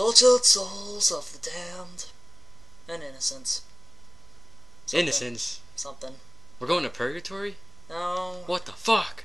Tortured souls of the damned and innocents. Something. Innocence. Something. We're going to purgatory? No. What the fuck?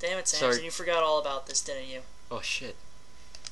Damn it, Samson. Sorry. You forgot all about this, didn't you? Oh shit.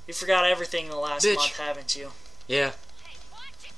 You forgot everything in the last Bitch. month, haven't you? Yeah.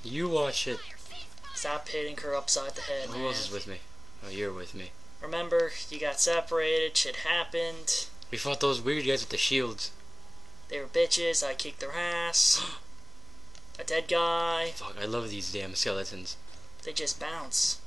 You watch it. Stop hitting her upside the head, Who man. else is with me? Oh, you're with me. Remember, you got separated, shit happened. We fought those weird guys with the shields. They were bitches, I kicked their ass. A dead guy. Fuck, I love these damn skeletons. They just bounce.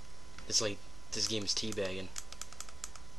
It's like this game's teabagging.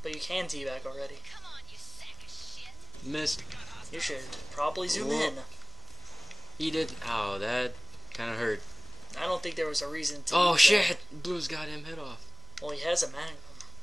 But you can teabag already. Come on, you sack of shit. Missed. You should probably zoom Whoa. in. Eat it. Oh, that kind of hurt. I don't think there was a reason to. Oh shit! that. Blew his goddamn head off. Well, he has a magnum.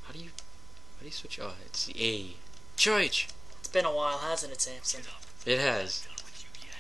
How do you, how do you switch? Oh, it's the A. Church. It's been a while, hasn't it, Samson? It has.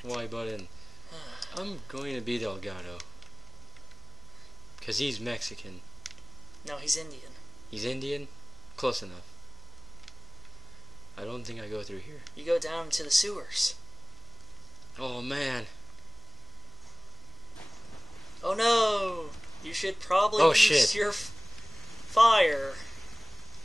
Why button? I'm going to be Delgado. Cause he's Mexican. No, he's Indian. He's Indian. Close enough. I don't think I go through here. You go down to the sewers. Oh man. Oh no! You should probably Oh, shit. your f- fire.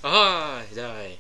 Ah, die.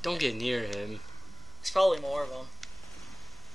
Don't get near him. There's probably more of them.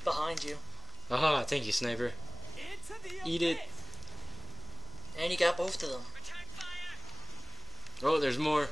Behind you. Aha, thank you, sniper. Eat it. And you got both of them. Oh, there's more.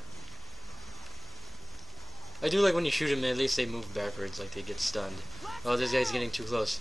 I do like when you shoot them, at least they move backwards, like they get stunned. Oh, this guy's getting too close.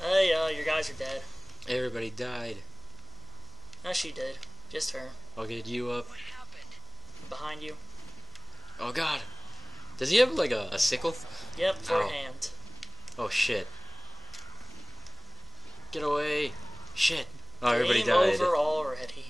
Hey, uh, your guys are dead. Everybody died. No, she did. Just her. I'll get you up. Behind you. Oh god. Does he have like a, a sickle? Yep, for Ow. hand. Oh shit. Get away. Shit. Oh, everybody Game died. over already.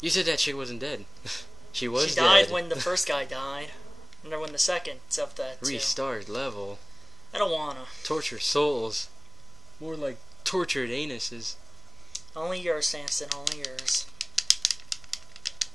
You said that chick wasn't dead. she was she died dead. when the first guy died. And then when the second of that too. Restart level. I don't wanna. Torture souls. More like tortured anuses. Only yours, Samson. Only yours.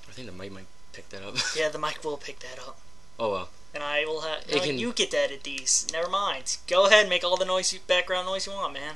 I think the mic might pick that up. Yeah, the mic will pick that up. oh well. And I will have. No, can- You get to edit these. Never mind. Go ahead, and make all the noise, you, background noise you want, man.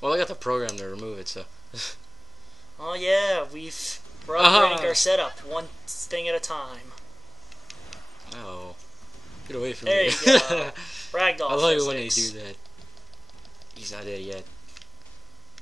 Well, I got the program to remove it, so. Oh yeah, we've we're Aha. upgrading our setup one thing at a time. Oh. Get away from There me. you go. Ragdoll I like it when they do that. He's not dead yet.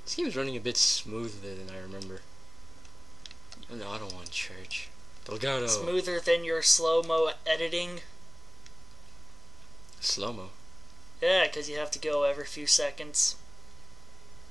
This game's running a bit smoother than I remember. No, I don't want church. Delgado. Smoother than your slow mo editing. Slow mo. Yeah, because you have to go every few seconds.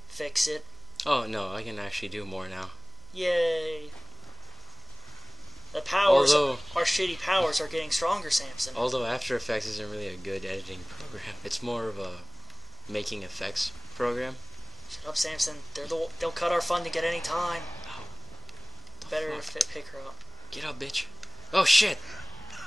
Fix it. Oh no, I can actually do more now. Yay. The powers, Although- our shitty powers are getting stronger, Samson. Although After Effects isn't really a good editing program, it's more of a making effects program. Shut up, Samson. They're the, they'll cut our funding at any time. Oh. The Better fit, pick her up. Get up, bitch. Oh shit!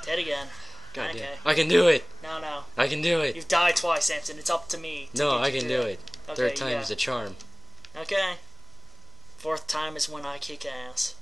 Dead again. God Okay. damn. I can do it! No, no. I can do it! You've died twice, Samson. It's up to me. to No, I can do it. Okay, Third time yeah. is the charm. Okay. Fourth time is when I kick ass.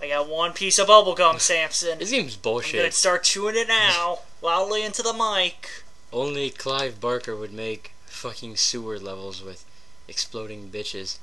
I got one piece of bubblegum, Samson. This game's I'm gonna start chewing it now, loudly into the mic. Only Clive Barker would make fucking sewer levels with exploding bitches.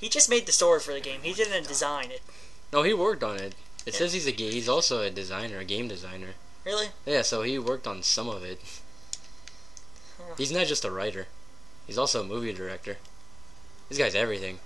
He just made the story for the game. He didn't design it. No, he worked on it. It Yeah. says he's a ga- he's also a designer, a game designer. Really? Yeah, so he worked on some of it. Huh. He's not just a writer. He's also a movie director. This guy's everything.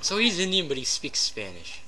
So he's Indian, but he speaks Spanish.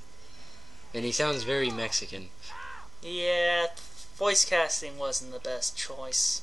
And he sounds very Mexican. Yeah, voice casting wasn't the best choice.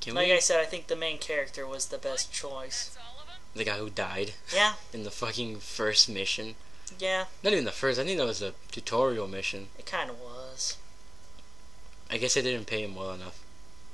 Can Like we? I said, I think the main character was the best choice. That's all of them? The guy who died Yeah, in the fucking first mission. Yeah, Not even the first. I think that was a tutorial mission. it kind of was. I guess they didn't pay him well enough.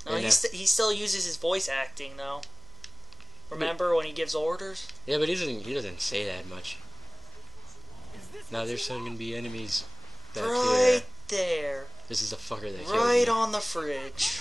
No, he, st- he still uses his voice acting though. Remember when he gives orders? Yeah, but he doesn't. He doesn't say that much. Now there's some gonna be enemies back right here. there, This is the fucker that killed right on the fridge.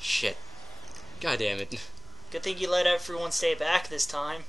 Shit. God damn it. Good thing you let everyone stay back this time.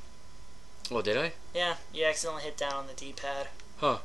Well, did I? Yeah, you accidentally hit down on the D-pad. Huh.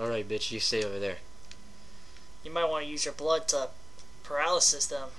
Alright, bitch, you stay over there. You might want to use your blood to paralysis them,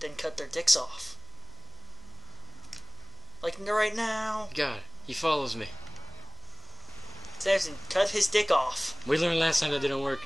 then cut their dicks off. Like right now. God, he follows me. Samson, cut his dick off. We learned last time that didn't work.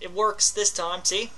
It works this time, see?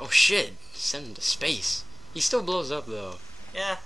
Oh shit! Send him to space. He still blows up though. Yeah.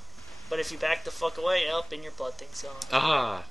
But if you back the fuck away, up and your blood thing's gone. Aha!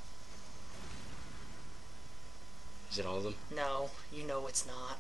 Is it all of them? No, you know it's not.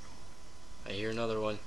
I hear another one.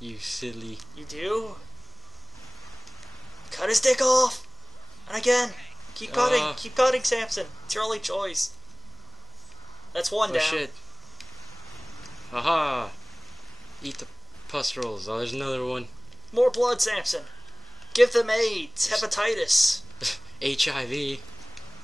You silly. You do? Cut his dick off! And again! Keep cutting! Ah. Keep cutting, Samson! It's your only choice. That's one Oh down. shit. Aha! Eat the pustules. Oh, there's another one. More blood, Samson! Give them AIDS, hepatitis. HIV.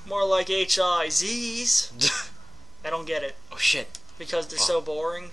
More like HIZs. I don't get it. oh shit. Because they're Oh. so boring.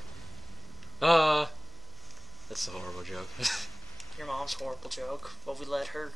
Ah. That's a horrible joke. Your mom's horrible joke. But we let her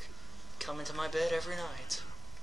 come into my bed every night.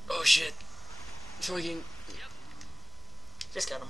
oh shit. Fucking. Just got him.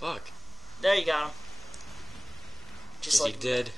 Fuck. There you got him. Just Is like he dead?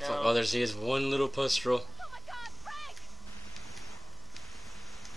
No. Fuck. Oh, there's he is one little pustule. Oh my god,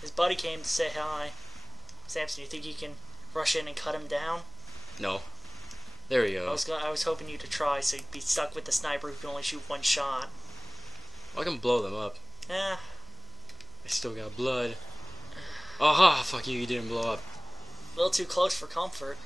His buddy came to say hi. Samson, you think you can rush in and cut him down? No. There we I go. was go- I was hoping you to try, so you'd be stuck with the sniper who can only shoot one shot. I can blow them up. Eh, I still got blood. Aha! Fuck you, you didn't blow up. a little too close for comfort.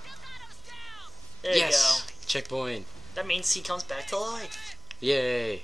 There yes! Checkpoint. you go. That means he comes back to life. Yay!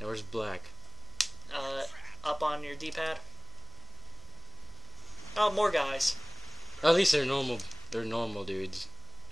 Now where's black? Uh, up on your D-pad. Oh, more guys. At least they're normal. They're normal dudes.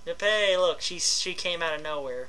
Yep, Hey, look, she she came out of nowhere.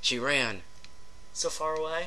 She ran. So far away.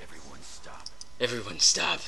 Everyone stop. Everyone stop.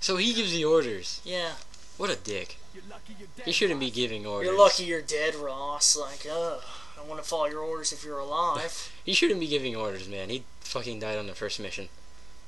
So he gives the orders. Yeah. What a dick. You're lucky you're dead. He shouldn't be giving orders. You're lucky you're dead, Ross. Like, ugh. I want to follow your orders if you're alive. He shouldn't be giving orders, man. He fucking died on the first mission.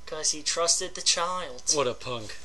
Because he trusted the child. What a punk.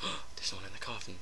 there's one in the coffin.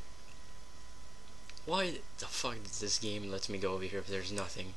Why the fuck does this game let me go over here if there's nothing?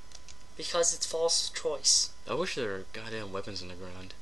Because it's false choice. I wish there were goddamn weapons on the ground.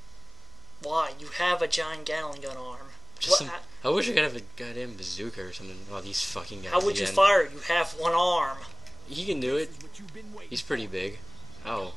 Why? You have a giant Gatling gun arm. Just What- some, I wish I could have a goddamn bazooka or something. Oh, these fucking guys How would you again. fire it? You have one arm. He can do it. This is what you've been waiting He's pretty big. Ow.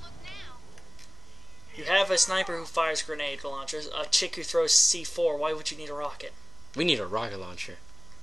You have a sniper who fires grenade launchers, a chick who throws C4. Why would you need a rocket? We need a rocket launcher.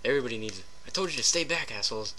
Everybody needs. It. I told you to stay back, assholes.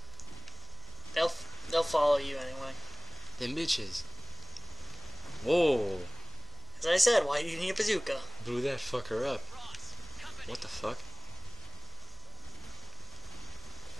They'll they'll follow you anyway. Them bitches. Whoa. As I said, why do you need a bazooka? Blew that fucker up. What the fuck?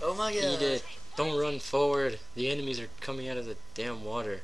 Oh my god. Eat it. Don't run forward. The enemies are coming out of the damn water.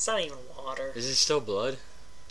It's not even water. Is it still blood?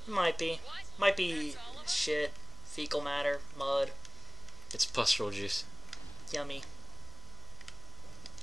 It might be. Might be shit, fecal matter, mud, It's pustule juice. yummy.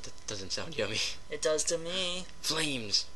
That doesn't sound yummy. It does to me. Flames.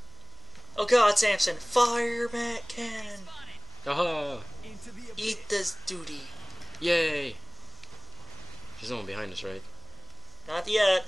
Oh god, Samson, fire man cannon. Aha! Eat this duty. Yay! There's no one behind us, right? Not yet.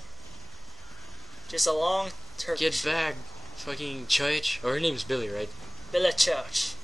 Just a long turkey. Get back, fucking church. Or her name's Billy, right? Billy Church.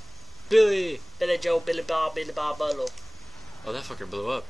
Billy! Billy Joe, Billy Bob, Billy Bob Buttle. Oh, that fucker blew up.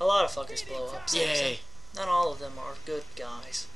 A lot of fuckers blow up. Yay! Not all of them are good guys.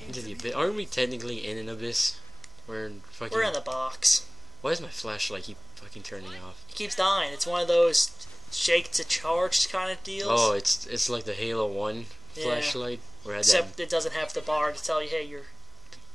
Into the abyss. Aren't we technically in an abyss? We're in fucking. We're in the box. Why does my flashlight keep fucking turning off? It keeps dying. It's one of those shake to charge kind of deals. Oh, it's it's like the Halo One Yeah. flashlight. Where I had Except it doesn't have the bar to tell you, hey, your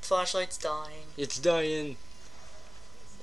flashlight's dying. It's dying.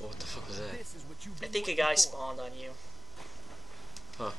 Oh, what the fuck was that? This is what you've I think a guy spawned on you. Huh.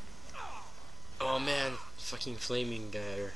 Oh man, fucking flaming guy or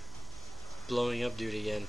blowing up dude again.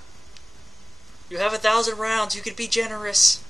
You have a thousand rounds. You could be generous.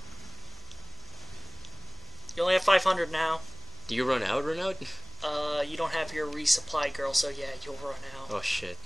You only have 500 now. Do you run out? Run out? Uh, you don't have your resupply girl, so yeah, you'll run out. Oh shit.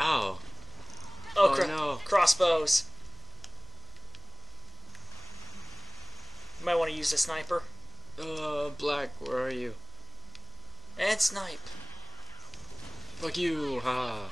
Ow. Oh, Oh, cro- no. crossbows. You might want to use a sniper. Uh, Black, where are you? And snipe. Fuck you, ha.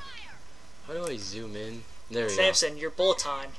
How do I zoom in? There we Samson, your bullet time.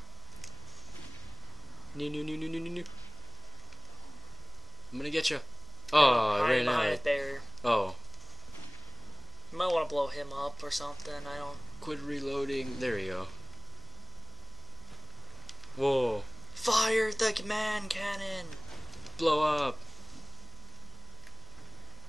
No, no, no, no, no, no. I'm gonna get you. Oh, I Hide ran out. barrier. Oh, You might want to blow him up or something. I don't. quit reloading. There you go. Whoa, Fire the man cannon. Blow up.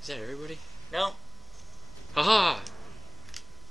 Is that everybody? No, Haha!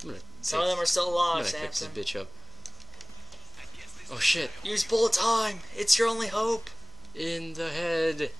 I'm gonna, some of them are still alive, I'm gonna fix Samson. this bitch up. Oh shit! Use bullet time. It's your only hope. In the head.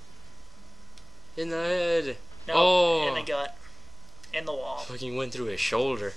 In the head. No, Oh. in the gut. In the wall. Fucking went through his shoulder.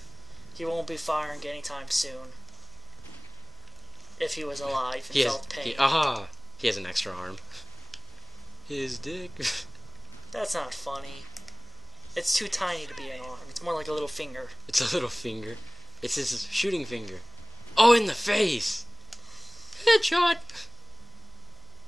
He won't be firing anytime soon. If he was alive and He has. felt pain. He, aha! He has an extra arm. His dick. That's not funny. It's too tiny to be an arm. It's more like a little finger. It's a little finger. It's his shooting finger. Oh, in the face! Headshot!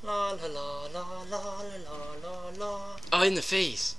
La la la la la la la la. Oh, in the face!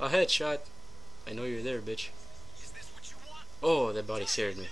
A headshot. I know you're there, bitch. Oh, that body scared me.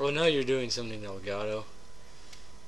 Oh, now you're doing something, Elgato.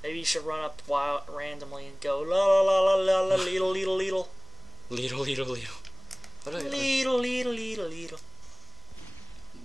Maybe you should run up wild randomly and go la la la la la la leedle leedle leedle Little, little, little. What do I- leedle leedle leedle leedle.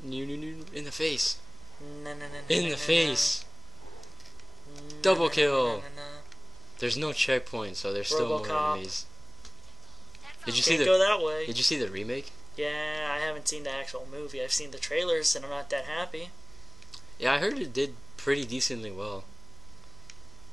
New, new, new, in the face. Na, na, na, na, In na, the na, face. na. Double Na, na, kill. na, na, na. There's no checkpoint, so there's still more enemies. Did you see Can't the go that way. Did you see the remake? Yeah, I haven't seen the actual movie. I've seen the trailers and I'm not that happy. Yeah, I heard it did pretty decently well.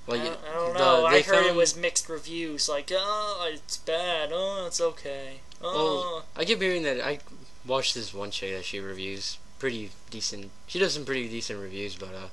Well, I, don't- I don't the- know. I heard it was mixed reviews. Like, oh, it's bad. Oh, it's okay. Oh, I keep hearing that. I watched this one chick that she reviews pretty decent. She does some pretty decent reviews, but uh,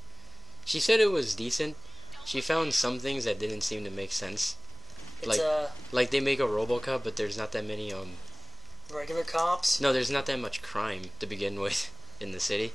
she said it was decent. She found some things that didn't seem to make sense. it's like- uh, Like they make a RoboCop, but there's not that many um. regular cops. No, there's not that much crime to begin with in the city.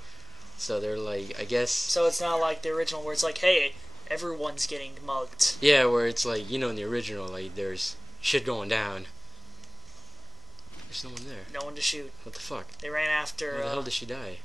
So they're like, I guess. So it's not like the original where it's like, hey, everyone's getting mugged. Yeah, where it's like you know in the original, like there's shit going down. There's no one there. No one to shoot. What the fuck? They ran after Where the uh, hell did she die?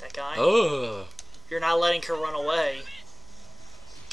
that guy. Oh! You're not letting her run away.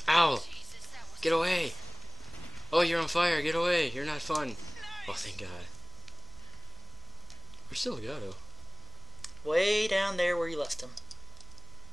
Ow! Jesus, that was Get away! Oh, you're on fire! Get away! You're not fun. Oh, thank God. We're Where's Delgado? Way down there where you left him.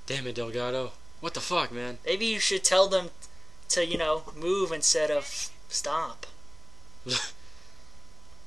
Damn it, Delgado! What the fuck, man? Maybe you should tell them to, you know, move instead of stop.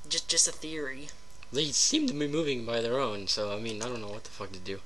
Just, just a theory. they seem to be moving by their own, so I mean, I don't know what the fuck to do.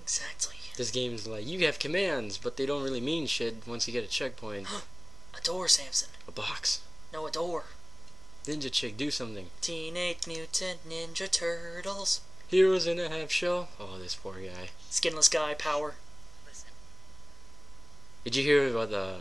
Exactly. This game's like, you have commands, but they don't really mean shit once you get a checkpoint. A door, Samson. A box. No, a door. Ninja chick, do something. Teenage Mutant Ninja Turtles. Heroes in a half shell. Oh, this poor guy. Skinless guy power. Listen. Did you hear about the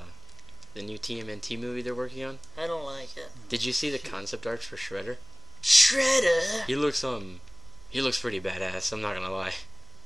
the new TMNT movie they're working on? I don't like it. Did you see the concept art for Shredder? Shredder. He looks um, he looks pretty badass. I'm not gonna lie.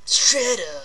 Shredder.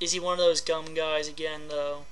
Is he one of those gum guys again, though?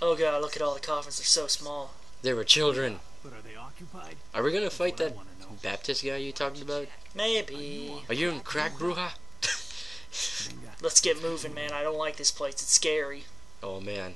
Oh god, look at all the coffins. They're so small. They were children. But are they occupied? Are we gonna fight that. Baptist guy you talked about? Maybe. Are you in crack, Bruja? Let's get moving, man. I don't like this place. It's scary. Oh man,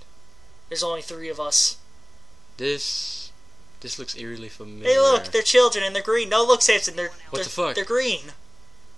There's only three of us. this this looks eerily familiar. Hey, look, they're children and they're green. No, look, Samson, they're What they're, the fuck? They're green.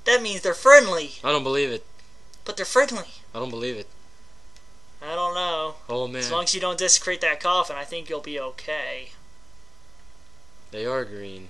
That means they're friendly, I don't believe it. but they're friendly. I don't believe it. I don't know. Oh man, As long as you don't desecrate that coffin, I think you'll be okay. they are green.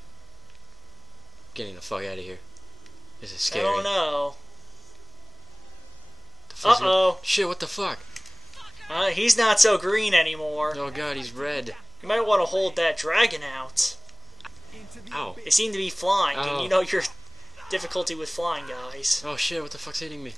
Getting the fuck out of here. This is I scary. don't know. The Uh oh. Shit! What the fuck? Uh, he's not so green anymore. Oh god, he's red. You might want to hold that dragon out. Ow. They seem to be flying, and you know your difficulty with flying, guys. Oh shit! What the fuck's hitting me?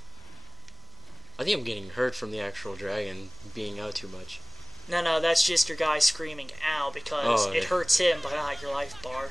I think I'm getting hurt from the actual dragon being out too much. No, no, that's just your guy screaming "ow" because Oh, it yeah. hurts him, but not your life bar.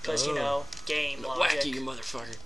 Because you Oh. know, game logic. Wacky, you motherfucker!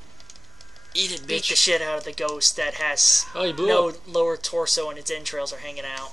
Eat it, Beat the shit out of the ghost that has Oh, he blew no up. lower torso and its entrails are hanging out.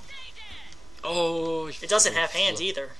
Oh, It doesn't have hands either.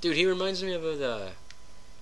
Dude, he reminds me of a. Uh,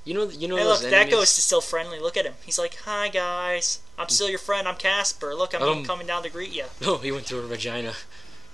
you know, you know Hey, those look, that ghost is still friendly. Look at him. He's like, "Hi guys, I'm still your friend. I'm Casper. Look, I'm Um, coming down to greet you." No, he went through her vagina.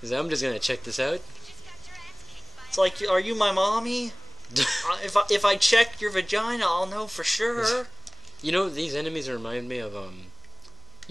He's like, I'm just gonna check this out. You just got your ass kicked It's like, are you my mommy? Uh, if I, if I check your vagina, I'll know for sure. You know, these enemies remind me of um,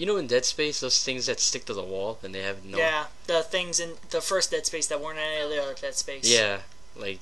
you know, in Dead Space, those things that stick to the wall and they have no. Yeah, the things in the first Dead Space that weren't in any of the other Dead Space. Yeah, like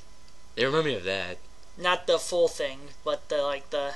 they remind me of that. Not the full thing, but the like the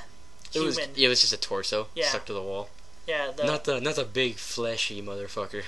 It was human. yeah, it was just a torso Yeah. stuck to the wall. yeah, the not the not the big fleshy motherfucker.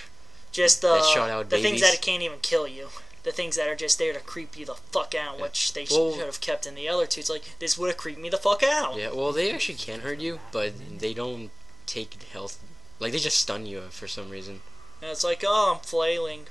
just the that shot out the things babies. that can't even kill you. The things that are just there to creep you the fuck out, which they Well- should have kept in the other two. It's like this would have creeped me the fuck out. Yeah, well, they actually can hurt you, but they don't take health. Like they just stun you for some reason. And it's like, oh, I'm flailing.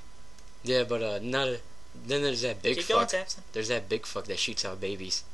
Yeah, but uh, not a. Then there's that big Keep going, fuck. Samson. There's that big fuck that shoots out babies.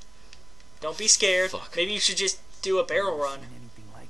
Don't be scared. Fuck. Maybe you should just do a barrel run. Like.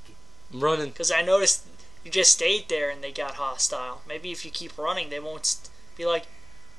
I'm running. Because I noticed you just stayed there and they got hostile. Maybe if you keep running, they won't be like,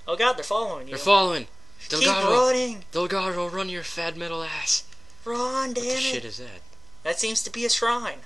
oh god, they're following you. They're following. keep Delgado. running. Delgado, run your fat metal ass. Run, What the damn shit it. is that? That seems to be a shrine.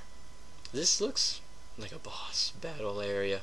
This looks like a boss battle area.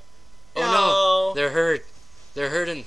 Oh No. they're hurt. They're hurting.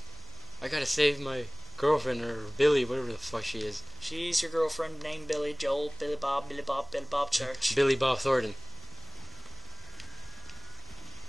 I gotta save my girlfriend or Billy, whatever the fuck she is. She's your girlfriend named Billy Joel, Billy Bob, Billy Bob, Billy Bob Church. Billy Bob Thornton.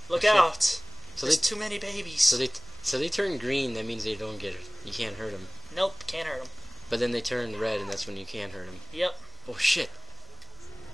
Look out. So There's they, too many babies. so they, so they turn green. That means they don't get. You can't hurt them. nope, can't hurt them. But then they turn red, and that's when you can't hurt them. Yep, Oh shit!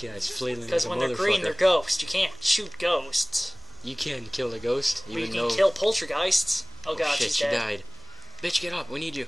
Guys, flailing because like when they're green, they're ghosts. You can't shoot ghosts. You can kill a ghost, But you can though. kill poltergeists. Oh, oh god, shit, she dead. died. Bitch, get up. We need you.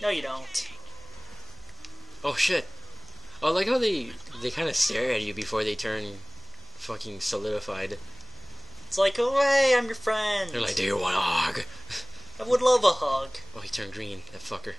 No, you don't. Oh shit! Oh, I like how they they kind of stare at you before they turn fucking solidified. It's like, oh hey, I'm your friend. They're like, "Do you want a hug?" I would love a hug. Oh, he turned green. That fucker.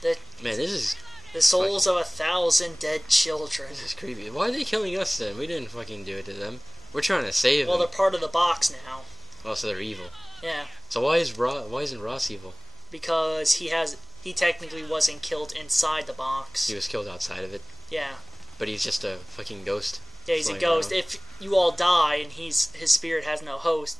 The- Man, this is The souls of a thousand dead children. this is creepy. Why are they killing us then? We didn't fucking do it to them. We're trying to save Well, they're part of the box now. Oh, so they're evil. Yeah, So why is Ro- why isn't Ross evil? because he has he technically wasn't killed inside the box. He was killed outside of it, Yeah, but he's just a fucking ghost. yeah, he's a ghost. around. If you all die and he's his spirit has no host,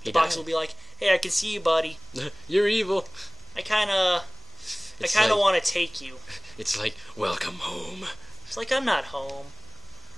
the He box died. will be like, "Hey, I can see you, buddy. You're evil. I kind of, I kind of like- want to take you." It's like welcome home. It's like I'm not home.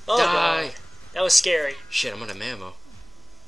Oh Die. god, that was scary. Shit, I'm on a mammo.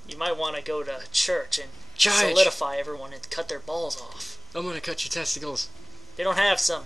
You might want to go to church and Charge. solidify everyone and cut their balls off. I'm gonna cut your testicles. They don't have some.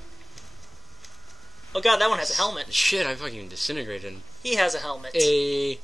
Oh god, that one has a helmet. Shit, I fucking disintegrated him. He has a helmet. Hey.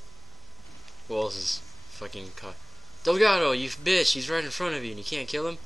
Who else is fucking caught? Delgado, you bitch, he's right in front of you and you can't kill him?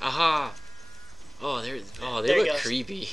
Aha! Oh, they're oh they There look creepy.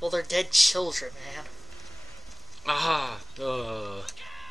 Well, they're dead children, man. Aha! Oh,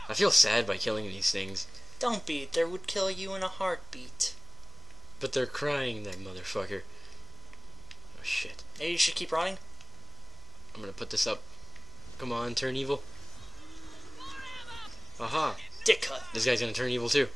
I feel sad by killing these things, Don't be. They would kill you in a heartbeat. but they're crying, that motherfucker. Oh shit! Maybe you should keep running. I'm gonna put this up. Come on, turn evil. Aha! Dick cut. This guy's gonna turn evil too.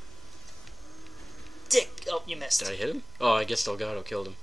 Dick. Oh, you missed. Did I hit him? Oh, I guess Delgado killed him.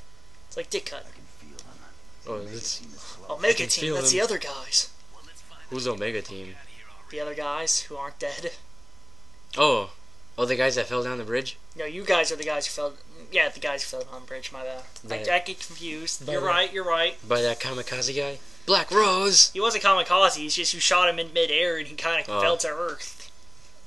It's like dick cut. I can feel them. Oh, that's Omega Team. That's the other guys. who's Omega Team? The other guys who aren't dead. Oh, oh, the guys that fell down the bridge. No, you guys are the guys who fell. Yeah, the guys who fell down the bridge. My bad. That- I, I get confused. You're the- right. You're right. by that kamikaze guy. Black Rose, He wasn't kamikaze. He's just you shot him in midair and he kind of Oh. fell to earth.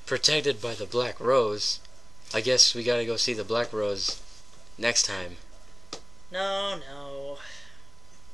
protected by the Black Rose. I guess we gotta go see the Black Rose next time. No, no.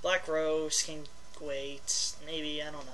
Black Rose can wait. Maybe I don't know.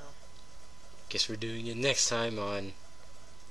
Guess we're doing it next time on.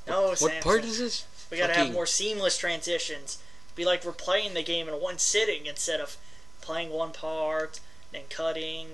No, what Samson. part is this? We gotta have more seamless transitions. Be like we're playing the game in one sitting instead of playing one part, then cutting.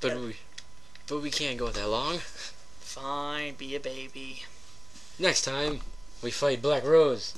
But we, but we can't go that long. Fine, be a baby. Next time, we fight Black Rose.